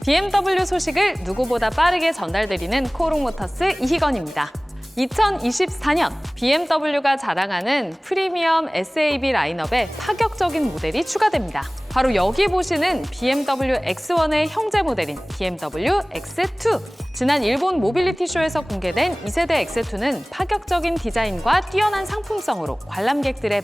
BMW 소식을 누구보다 빠르게 전달드리는 코롱모터스 이희건입니다. 2024년 BMW가 자랑하는 프리미엄 SAB 라인업에 파격적인 모델이 추가됩니다. 바로 여기 보시는 BMW X1의 형제 모델인 BMW X2. 지난 일본 모빌리티 쇼에서 공개된 2세대 X2는 파격적인 디자인과 뛰어난 상품성으로 관람객들의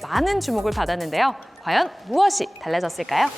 많은 주목을 받았는데요. 과연 무엇이 달라졌을까요?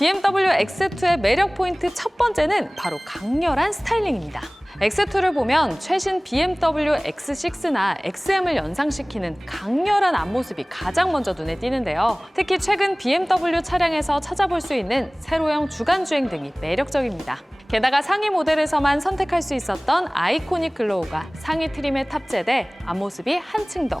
BMW X2의 매력 포인트 첫 번째는 바로 강렬한 스타일링입니다. X2를 보면 최신 BMW X6나 XM을 연상시키는 강렬한 앞모습이 가장 먼저 눈에 띄는데요. 특히 최근 BMW 차량에서 찾아볼 수 있는 세로형 주간주행 등이 매력적입니다. 게다가 상위 모델에서만 선택할 수 있었던 아이코닉 글로우가 상위 트림에 탑재돼 앞모습이 한층 더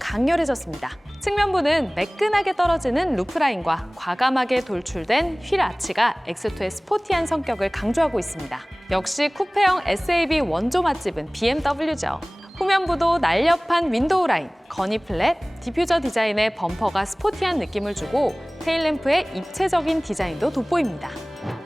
강렬해졌습니다. 측면부는 매끈하게 떨어지는 루프라인과 과감하게 돌출된 휠 아치가 X2의 스포티한 성격을 강조하고 있습니다. 역시 쿠페형 SAB 원조 맛집은 BMW죠. 후면부도 날렵한 윈도우 라인, 거니 플랫, 디퓨저 디자인의 범퍼가 스포티한 느낌을 주고 테일램프의 입체적인 디자인도 돋보입니다.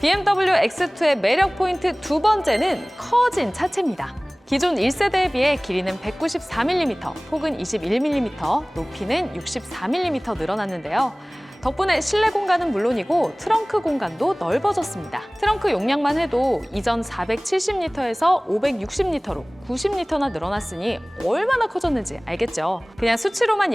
BMW X2의 매력 포인트 두 번째는 커진 차체입니다. 기존 1세대에 비해 길이는 194mm, 폭은 21mm, 높이는 64mm 늘어났는데요. 덕분에 실내 공간은 물론이고 트렁크 공간도 넓어졌습니다. 트렁크 용량만 해도 이전 470리터에서 560리터로 90리터나 늘어났으니 얼마나 커졌는지 알겠죠? 그냥 수치로만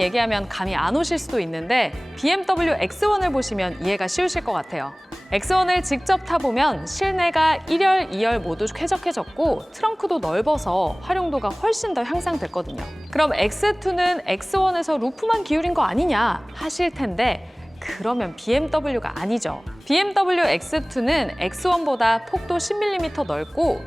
얘기하면 감이 안 오실 수도 있는데 BMW X1을 보시면 이해가 쉬우실 것 같아요. X1을 직접 타보면 실내가 1열, 2열 모두 쾌적해졌고 트렁크도 넓어서 활용도가 훨씬 더 향상됐거든요. 그럼 X2는 X1에서 루프만 기울인 거 아니냐 하실 텐데 그러면 BMW가 아니죠. BMW X2는 X1보다 폭도 10mm 넓고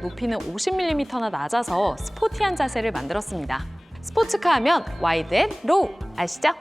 높이는 50mm나 낮아서 스포티한 자세를 만들었습니다. 스포츠카 하면 와이드 앤 로우 아시죠?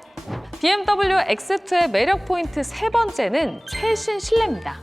BMW X2의 매력 포인트 세 번째는 최신 실내입니다.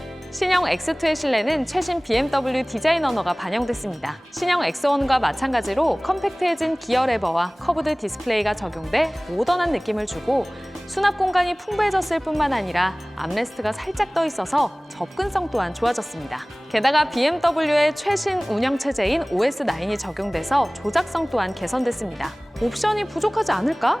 신형 X2의 실내는 최신 BMW 디자인 언어가 반영됐습니다. 신형 X1과 마찬가지로 컴팩트해진 기어 레버와 커브드 디스플레이가 적용돼 모던한 느낌을 주고 수납 공간이 풍부해졌을 뿐만 아니라 암레스트가 살짝 떠 있어서 접근성 또한 좋아졌습니다. 게다가 BMW의 최신 운영 체제인 OS9이 적용돼서 조작성 또한 개선됐습니다. 옵션이 부족하지 않을까?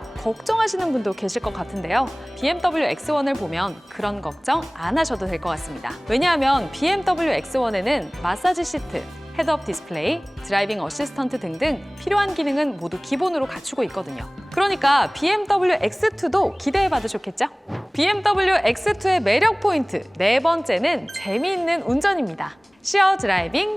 걱정하시는 분도 계실 것 같은데요. BMW X1을 보면 그런 걱정 안 하셔도 될 것 같습니다. 왜냐하면 BMW X1에는 마사지 시트, 헤드업 디스플레이, 드라이빙 어시스턴트 등등 필요한 기능은 모두 기본으로 갖추고 있거든요. 그러니까 BMW X2도 기대해봐도 좋겠죠? BMW X2의 매력 포인트 네 번째는 재미있는 운전입니다. 시어 드라이빙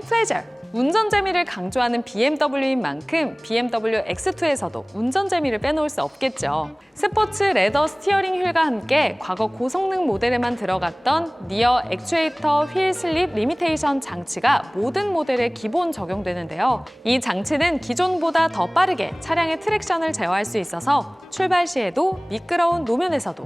플레저. 운전 재미를 강조하는 BMW인 만큼 BMW X2에서도 운전 재미를 빼놓을 수 없겠죠. 스포츠 레더 스티어링 휠과 함께 과거 고성능 모델에만 들어갔던 니어 액추에이터 휠 슬립 리미테이션 장치가 모든 모델에 기본 적용되는데요. 이 장치는 기존보다 더 빠르게 차량의 트랙션을 제어할 수 있어서 출발 시에도 미끄러운 노면에서도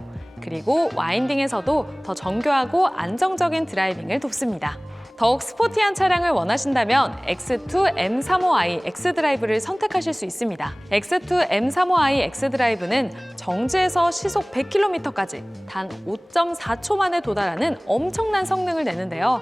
그리고 와인딩에서도 더 정교하고 안정적인 드라이빙을 돕습니다. 더욱 스포티한 차량을 원하신다면 X2 M35i X드라이브를 선택하실 수 있습니다. X2 M35i X드라이브는 정지에서 시속 100km까지 단 5.4초 만에 도달하는 엄청난 성능을 내는데요.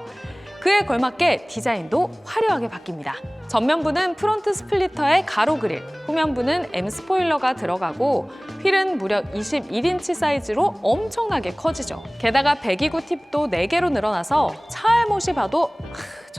그에 걸맞게 디자인도 화려하게 바뀝니다. 전면부는 프론트 스플리터의 가로 그릴, 후면부는 M 스포일러가 들어가고 휠은 무려 21인치 사이즈로 엄청나게 커지죠. 게다가 배기구 팁도 4개로 늘어나서 차알못이 봐도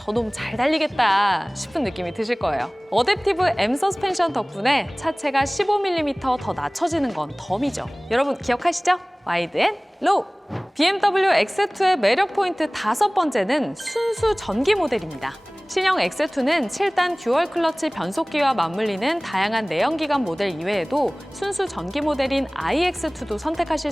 하, 저놈 잘 달리겠다 싶은 느낌이 드실 거예요. 어댑티브 M 서스펜션 덕분에 차체가 15mm 더 낮춰지는 건 덤이죠. 여러분 기억하시죠? 와이드 앤 로우! BMW X2의 매력 포인트 다섯 번째는 순수 전기 모델입니다. 신형 X2는 7단 듀얼 클러치 변속기와 맞물리는 다양한 내연기관 모델 이외에도 순수 전기 모델인 iX2도 선택하실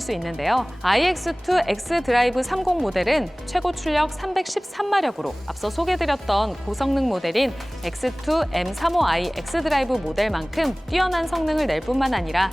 수 있는데요. iX2 X 드라이브 30 모델은 최고 출력 313마력으로 앞서 소개드렸던 고성능 모델인 X2 M35i X 드라이브 모델만큼 뛰어난 성능을 낼 뿐만 아니라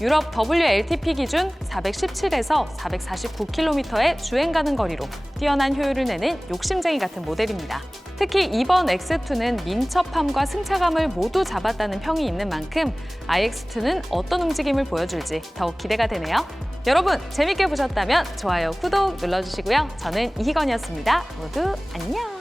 유럽 WLTP 기준 417에서 449km의 주행 가능 거리로 뛰어난 효율을 내는 욕심쟁이 같은 모델입니다. 특히 이번 X2는 민첩함과 승차감을 모두 잡았다는 평이 있는 만큼 iX2는 어떤 움직임을 보여줄지 더욱 기대가 되네요. 여러분 재밌게 보셨다면 좋아요, 구독 눌러주시고요. 저는 이희건이었습니다. 모두 안녕!